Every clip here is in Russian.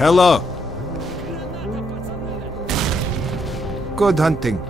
Hello. Good hunting.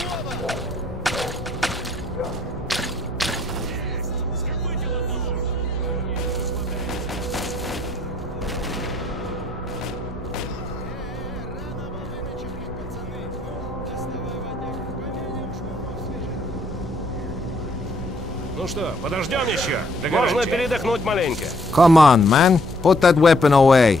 Ну что, подождем еще? Можно Можно перед... передохнуть маленько. Come on, man. Put that weapon away.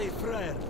Stay friar.